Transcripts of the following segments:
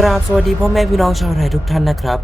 กราบสวัสดีพ่อแม่พี่น้องชาวไทยทุกท่านนะครับ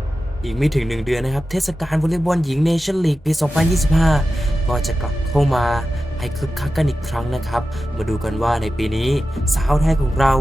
อีกไม่ถึง1เดือนนะครับ เทศกาลวอลเลย์บอลหญิงเนชั่นลีกปี 2025 ก็จะกลับเข้ามาให้คึกคักกันอีกครั้งนะครับ มาดูกันว่าในปีนี้สาวไทยของเรา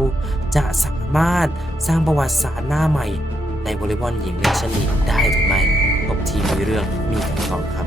จะสามารถสร้างประวัติศาสตร์หน้าใหม่ ในวอลเลย์บอลหญิงเนชั่นลีกได้หรือไม่กับทีมมีเรื่องมีคำตอบครับ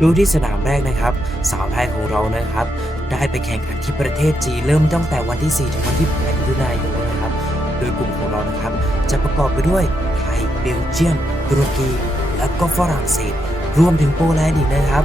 ดูที่สนามแรกนะครับ สาวไทยของเรานะครับ ได้ไปแข่งขันที่ประเทศจีนเริ่มตั้งแต่วันที่ 4 ถึงวันที่8มิถุนายนนะครับ โดยกลุ่มของเรานะครับ จะประกอบไปด้วยไทยเบลเยียมตุรกี และก็ฝรั่งเศส รวมถึงโปแลนด์อีกนะครับ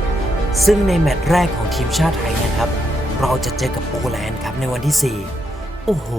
ซึ่งในแมตช์แรกของทีมชาติไทยนะครับ เราจะเจอกับโปแลนด์ครับในวันที่ 4 โอ้โห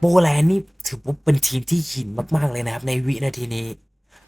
โปแลนด์นี่ถือว่าเป็นทีมที่หินมากๆเลยนะครับในวินาทีนี้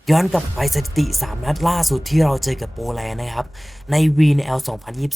ย้อนกลับไปสถิติ 3 นัดล่าสุดที่เราเจอกับโปแลนด์นะครับ ใน VNL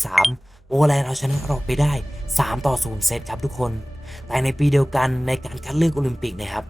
2023 โปแลนด์เอาชนะเราไปได้ 3 ต่อ 0 เซตครับทุกคน แต่ในปีเดียวกันในการคัดเลือกโอลิมปิกนะครับ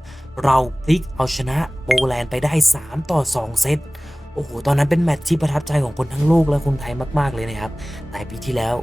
เราพลิกเอาชนะโปแลนด์ไปได้ 3 ต่อ 2 เซตโอ้โห ตอนนั้นเป็นแมตช์ที่ประทับใจของคนทั้งโลกและคนไทยมาก ๆ เลยนะครับ แต่ปีที่แล้ว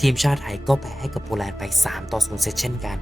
ทีมชาติไทยก็แพ้ให้กับโปแลนด์ไป 3 ต่อ 0 เซตเช่นกัน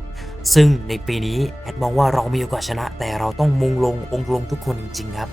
ซึ่งในปีนี้แอดมองว่าเรามีโอกาสชนะ แต่เราต้องมุงลงองค์ลงทุกคนจริง ๆ ครับ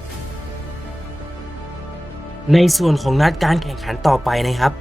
ในส่วนของนัดการแข่งขันต่อไปนะครับ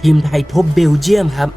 ทีมไทยพบเบลเยียมครับ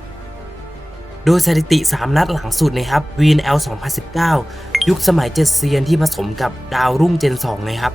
โดยสถิติ 3 นัดหลังสุดนะครับ VNL 2019 ยุคสมัยเจ็ดเซียนที่ผสมกับดาวรุ่งเจน 2 นะครับ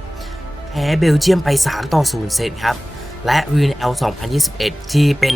แพ้เบลเยียมไป 3 ต่อ 0 เซตครับ และ VNL 2021 ที่เป็น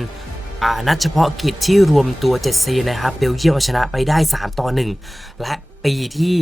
อ่านัดเฉพาะกิจที่รวมตัว7ซียนนะครับ เบลเยียมชนะไปได้ 3 ต่อ 1 และปีที่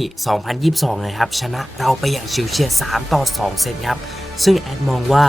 2022 นะครับ ชนะเราไปอย่างชิวเชียร์3ต่อ 2 เซตครับ ซึ่งแอดมองว่า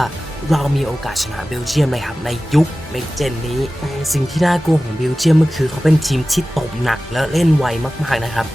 เรามีโอกาสชนะเบลเยียมเลยครับในยุคในเจนนี้แต่สิ่งที่น่ากลัวของเบลเยียมก็คือเขาเป็นทีมที่ตบหนักและเล่นไวมากๆนะครับ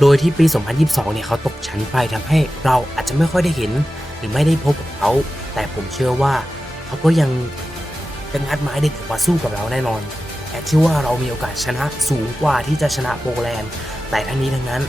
โดยที่ปี 2022 เนี่ยเขาตกชั้นไปทำให้เราอาจจะไม่ค่อยได้เห็น หรือไม่ได้พบกับเขา แต่ผมเชื่อว่าเขาก็ยังเป็นงัดไม้เด็ดออกมาสู้กับเราแน่นอนแอดเชื่อว่าเรามีโอกาสชนะสูงกว่าที่จะชนะโปแลนด์ แต่ทั้งนี้ทั้งนั้น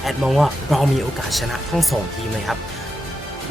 แอดมองว่าเรามีโอกาสชนะทั้งสองทีมเลยครับ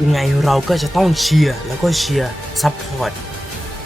ยังไงเราก็จะต้องเชียร์แล้วก็เชียร์ซัพพอร์ต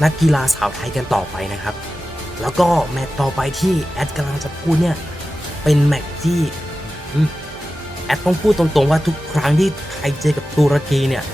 นักกีฬาสาวไทยกันต่อไปนะครับ แล้วก็แมตช์ต่อไปที่แอดกำลังจะพูดเนี่ย เป็นแมตช์ที่แอดต้องพูดตรงๆว่าทุกครั้งที่ไทยเจอกับตุรกีเนี่ย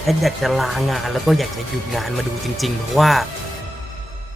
แอดอยากจะลางานแล้วก็อยากจะหยุดงานมาดูจริงๆ เพราะว่า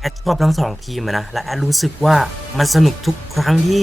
แอดชอบทั้งสองทีมนะ และแอดรู้สึกว่ามันสนุกทุกครั้งที่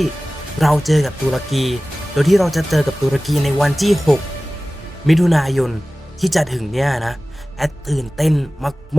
เราเจอกับตุรกี โดยที่เราจะเจอกับตุรกีในวันที่ 6 มิถุนายนที่จะถึงเนี่ยนะแอดตื่นเต้น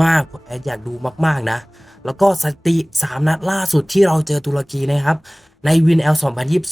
มากๆแอดอยากดูมากๆนะ แล้วก็สถิติ 3 นัดล่าสุดที่เราเจอตุรกีนะครับ ในวิน L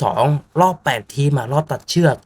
2022 รอบ 8 ทีมอะรอบตัดเชือก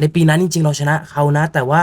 ในปีนั้นจริง ๆ เราชนะเขานะ แต่ว่า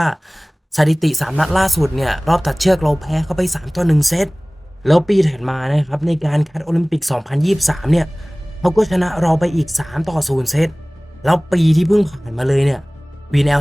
สถิติ 3 นัดล่าสุดเนี่ย รอบตัดเชือกเราแพ้เขาไป 3 ต่อ 1 เซตแล้วปีถัดมานะครับ ในการคัดโอลิมปิก 2023 เนี่ยเขาก็ชนะเราไปอีก 3 ต่อ 0 เซตแล้วปีที่เพิ่งผ่านมาเลยเนี่ย VNL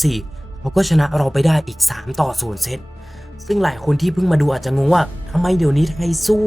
2024 เขาก็ชนะเราไปได้อีก 3 ต่อ0เซตซึ่งหลายคนที่เพิ่งมาดูอาจจะงงว่าทำไมเดี๋ยวนี้ไทยสู้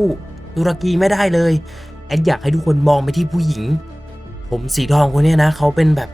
ตุรกีไม่ได้เลยแอดอยากให้ทุกคนมองไปที่ผู้หญิง ผมสีทองคนนี้นะเขาเป็นแบบ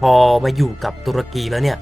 พอมาอยู่กับตุรกีแล้วเนี่ย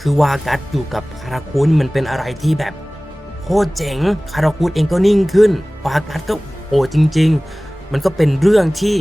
คือวากัสอยู่กับคาราคุนมันเป็นอะไรที่แบบโคตรเจ๋งคาราคุนเองก็นิ่งขึ้นวากัสก็โอ้จริง ๆ มันก็เป็นเรื่องที่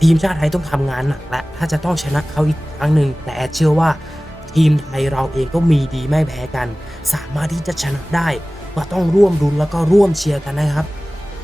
ทีมชาติไทยต้องทำงานหนักและถ้าจะต้องชนะเขาอีกครั้งหนึ่งแต่แอดเชื่อว่า ทีมไทยเราเองก็มีดีไม่แพ้กัน สามารถที่จะชนะได้ก็ต้องร่วมรุนแล้วก็ร่วมเชียร์กันนะครับ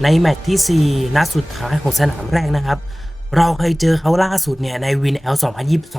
ในแมตช์ที่ 4 นัดสุดท้ายของสนามแรกนะครับ เราเคยเจอเขาล่าสุดเนี่ยในวิน L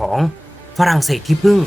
2022 ฝรั่งเศสที่เพิ่ง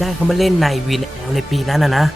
ได้เขามาเล่นในวิน L ในปีนั้นนะนะ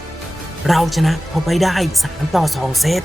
เราชนะเขาไปได้ 3 ต่อ 2 เซต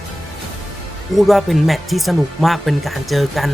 พูดว่าเป็นแมตช์ที่สนุกมากเป็นการเจอกัน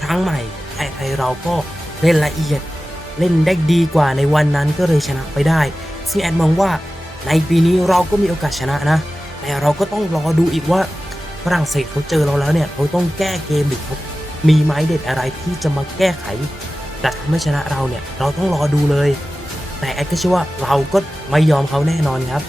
ครั้งใหม่แต่ไทยเราก็เล่นละเอียด เล่นได้ดีกว่าในวันนั้นก็เลยชนะไปได้ ซึ่งแอดมองว่าในปีนี้เราก็มีโอกาสชนะนะ แต่เราก็ต้องรอดูอีกว่าฝรั่งเศสเขาเจอเราแล้วเนี่ยเขาต้องแก้เกมหรือเขามีไม้เด็ดอะไรที่จะมาแก้ไข แต่ทำให้ชนะเราเนี่ยเราต้องรอดูเลย แต่แอดก็เชื่อว่าเราก็ไม่ยอมเขาแน่นอนครับ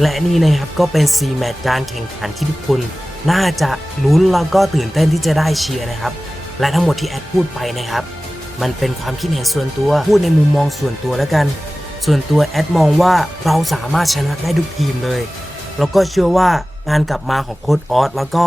และนี่นะครับก็เป็น4แมตช์การแข่งขันที่ทุกคนน่าจะลุ้นแล้วก็ตื่นเต้นที่จะได้เชียร์นะครับ และทั้งหมดที่แอดพูดไปนะครับ มันเป็นความคิดเห็นส่วนตัว พูดในมุมมองส่วนตัวแล้วกัน ส่วนตัวแอดมองว่าเราสามารถชนะได้ทุกทีมเลย แล้วก็เชื่อว่าการกลับมาของโค้ดออสแล้วก็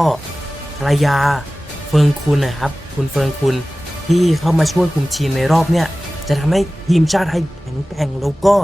ภรรยาเฟิงคุณนะครับ คุณเฟิงคุณที่เข้ามาช่วยคุมทีมในรอบเนี่ยจะทำให้ทีมชาติไทยแข็งแกร่งแล้วก็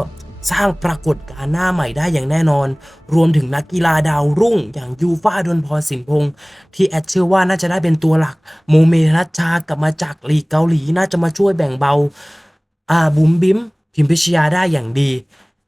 สร้างปรากฏการณ์หน้าใหม่ได้อย่างแน่นอน รวมถึงนักกีฬาดาวรุ่ง อย่างยูฟ่าดนพรสินพงษ์ที่แอดเชื่อว่าน่าจะได้เป็นตัวหลัก โมเมนัชชากลับมาจากลีกเกาหลีน่าจะมาช่วยแบ่งเบาอ่าบุ๋มบิมพิมพิชยาได้อย่างดี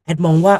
แอดมองว่า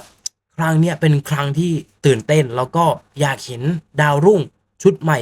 ครั้งนี้เป็นครั้งที่ตื่นเต้น แล้วก็อยากเห็นดาวรุ่งชุดใหม่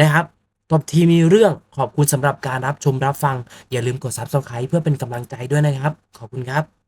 นะครับตบทีมีเรื่องขอบคุณสำหรับการรับชมรับฟัง อย่าลืมกด Subscribe เพื่อเป็นกำลังใจด้วยนะครับ ขอบคุณครับ